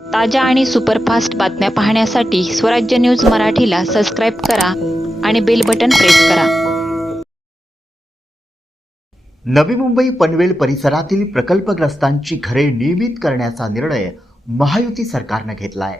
ताज्या आणि सुपरफास्ट बातम्या पाहण्यासाठी स्वराज्य न्यूज मराठीला सबस्क्राईब करा आणि बेल बटन प्रेस करा. नवी मुंबई पनवेल परिसरातील प्रकल्पग्रस्तांची घरे नियमित करण्याचा निर्णय महायुती सरकारनं घेतलाय.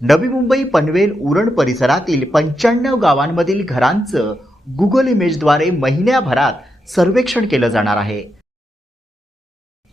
नवी मुंबई पनवेल उरण परिसरातील पंच्याण्णव गावांमधील घरांचं गुगल इमेजद्वारे महिन्याभरात सर्वेक्षण केलं जाणार आहे.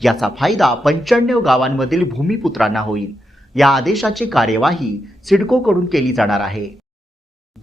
याचा फायदा पंच्याण्णव गावांमधील भूमिपुत्रांना होईल. या आदेशाची कार्यवाही सिडकोकडून केली जाणार आहे.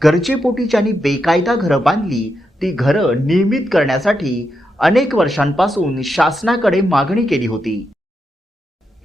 गरजेपोटी ज्यांनी बेकायदा घरं बांधली ती घरं नियमित करण्यासाठी अनेक वर्षांपासून शासनाकडे मागणी केली होती.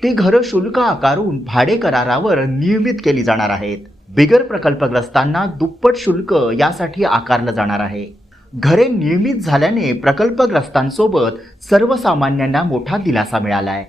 ती घरं शुल्क आकारून भाडे करारावर नियमित केली जाणार आहेत. बिगर प्रकल्पग्रस्तांना दुप्पट शुल्क यासाठी आकारलं जाणार आहे. घरे नियमित झाल्याने प्रकल्पग्रस्तांसोबत सर्वसामान्यांना मोठा दिलासा मिळालाय.